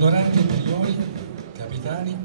Onorati priori, capitani,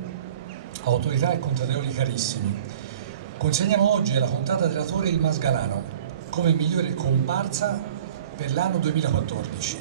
autorità e contrarioli carissimi, consegniamo oggi alla contata della Torre il Masgalano come migliore comparsa per l'anno 2014.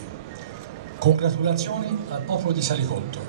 Congratulazioni al popolo di Salicotto,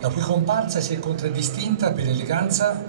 la cui comparsa si è contraddistinta per eleganza,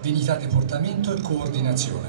dignità di portamento e coordinazione.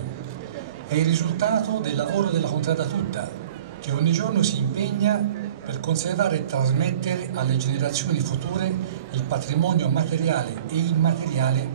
È il risultato del lavoro della contrada tutta, che ogni giorno si impegna per conservare e trasmettere alle generazioni future il patrimonio materiale e immateriale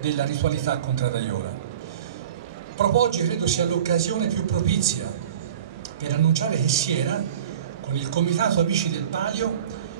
della ritualità contradaiola. Proprio oggi credo sia l'occasione più propizia per annunciare che Siena, con il Comitato Amici del Palio,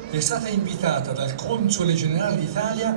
è stata invitata dal Console Generale d'Italia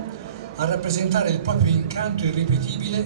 a rappresentare il proprio incanto irripetibile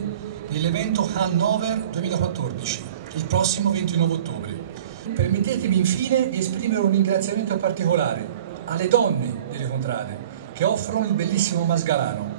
nell'evento Hannover 2014, il prossimo 29 ottobre. Permettetemi infine di esprimere un ringraziamento particolare alle donne delle contrade che offrono il bellissimo Masgalano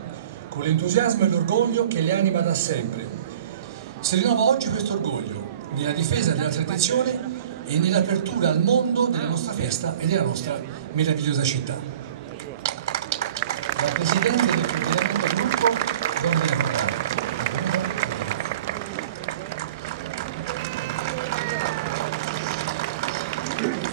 con l'entusiasmo e l'orgoglio che le anima da sempre. Si rinnova oggi questo orgoglio nella difesa della tradizione e nell'apertura al mondo della nostra festa e della nostra meravigliosa città. La Presidente del coordinamento gruppo, Donna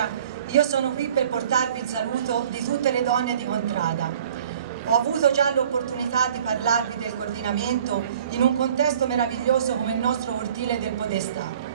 Contrade. Io sono qui per portarvi il saluto di tutte le donne di Contrada. Ho avuto già l'opportunità di parlarvi del coordinamento in un contesto meraviglioso come il nostro cortile del Podestà.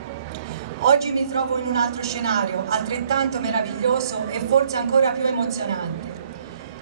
Oggi mi trovo in un altro scenario, altrettanto meraviglioso e forse ancora più emozionante.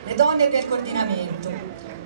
Le donne del coordinamento.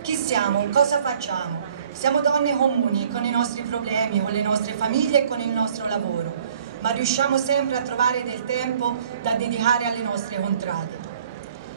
Chi siamo? Cosa facciamo? Siamo donne comuni, con i nostri problemi, con le nostre famiglie e con il nostro lavoro ma riusciamo sempre a trovare del tempo da dedicare alle nostre contrade.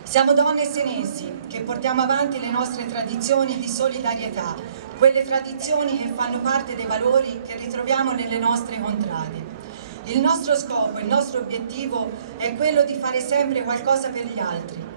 Siamo donne senesi che portiamo avanti le nostre tradizioni di solidarietà, quelle tradizioni che fanno parte dei valori che ritroviamo nelle nostre contrade. Il nostro scopo, il nostro obiettivo è quello di fare sempre qualcosa per gli altri.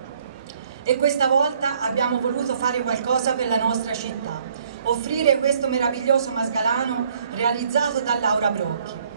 E questa volta abbiamo voluto fare qualcosa per la nostra città, offrire questo meraviglioso masgalano realizzato da Laura Brocchi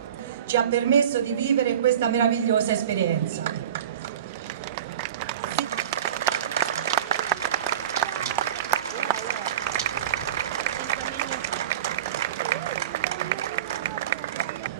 ci ha permesso di vivere questa meravigliosa esperienza.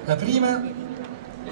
La prima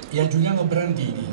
è a Giuliano Brandini,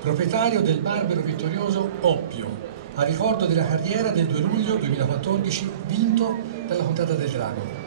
proprietario del Barbero Vittorioso Oppio, a ricordo della carriera del 2 luglio 2014 vinto dalla Contata del Drago.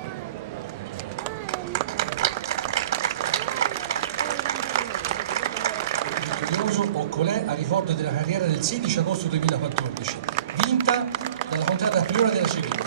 Occolè a ricordo della carriera del 16 agosto 2014, vinta dalla contrada Priora della Civita.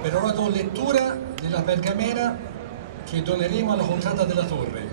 Per ora do lettura della pergamena che doneremo alla contrada della torre,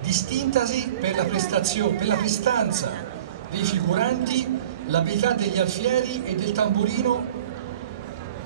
distintasi per la, per la prestanza dei figuranti, l'abilità degli alfieri e del tamburino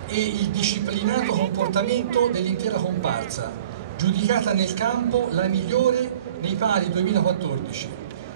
e il disciplinato comportamento dell'intera comparsa, giudicata nel campo la migliore nei pari 2014.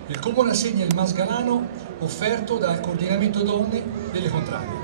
Il comune assegna il Masgalano offerto dal coordinamento donne delle contrarie.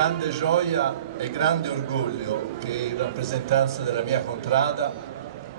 Grande gioia e grande orgoglio che in rappresentanza della mia contrada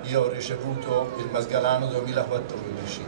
io ho ricevuto il Masgalano 2014,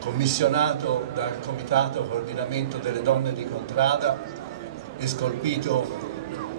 commissionato dal Comitato Coordinamento delle Donne di Contrada e scolpito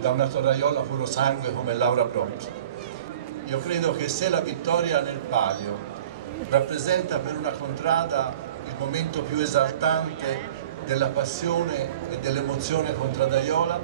da una torraiola puro sangue come Laura Brocchi. Io credo che se la vittoria nel palio rappresenta per una contrada il momento più esaltante della passione e dell'emozione contradaiola,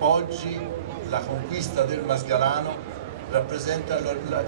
oggi la conquista del Masgalano rappresenta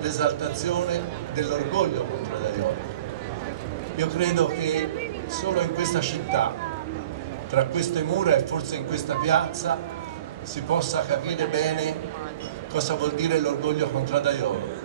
l'esaltazione dell'orgoglio contradaiola. Io credo che solo in questa città, tra queste mura e forse in questa piazza, si possa capire bene cosa vuol dire l'orgoglio contradaiolo.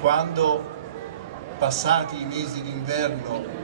Quando passati i mesi d'inverno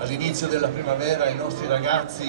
All'inizio della primavera i nostri ragazzi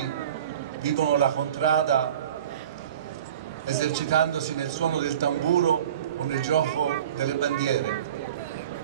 vivono la contrada esercitandosi nel suono del tamburo o nel gioco delle bandiere.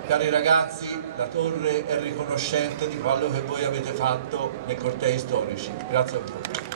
Cari ragazzi, la Torre è riconoscente di quello che voi avete fatto nei cortei storici. Grazie a voi.